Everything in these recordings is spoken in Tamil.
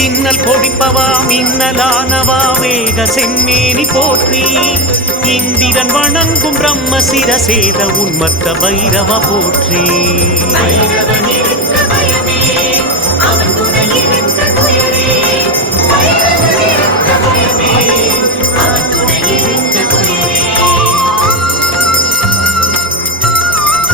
இன்னல் பொடிப்பவா மின்னலானவா வேக செம்மேனி போற்றி. இந்திரன் வணங்கும் பிரம்ம சிரசேத உன்மத்த பைரவ போற்றி.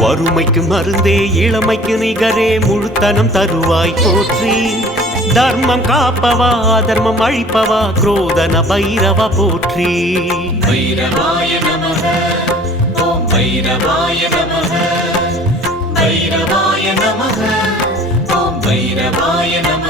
வறுமைக்கு மருந்தே இளமைக்கு நிகரே முழுத்தனம் தருவாய் போற்றி. தர்மம் காப்பவா தர்மம் அழிப்பவா குரோதன பைரவ போற்றி. பைரவாய நமக ஓம் பைரவாய நமக பைரவாய நமக ஓம் பைரவாய நமக.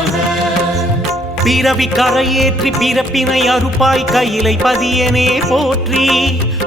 பிறவி கரையேற்றி பிறப்பினை அறுப்பாய் கையிலை பதியனே போற்றி.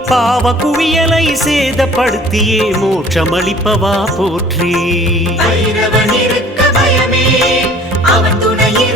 பாவ குவியலை சேதப்படுத்தியே மோட்சமளிப்பவா போற்றி. பயமே அவன் துணையே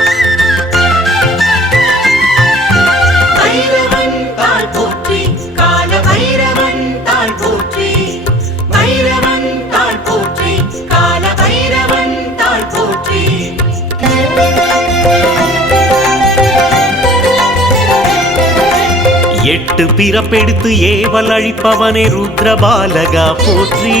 எட்டு பிறப்பெடுத்து ஏவல் அழிப்பவனே ருத்ரபாலகா போற்றி.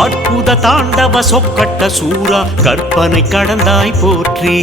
அற்புத தாண்டவ சொக்கட்ட சூரா கற்பனை கடந்தாய் போற்றி.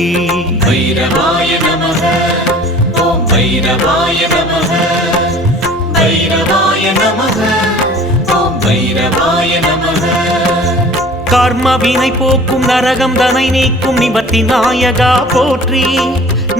பைரவாய நமக ஓம் பைரவாய நமக பைரவாய நமக ஓம் பைரவாய நமக. கர்ம வினை போக்கும் நரகம் தனை நீக்கும் நிபத்தி நாயகா போற்றி.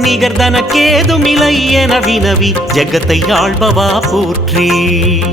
நிகர்தனக்கேதும் இலை என வினவி ஜகத்தை ஆள்பவா போற்றி.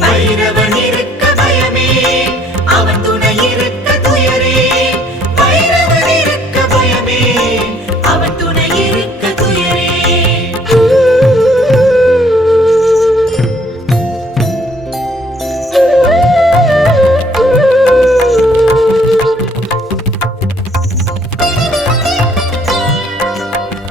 பயமே.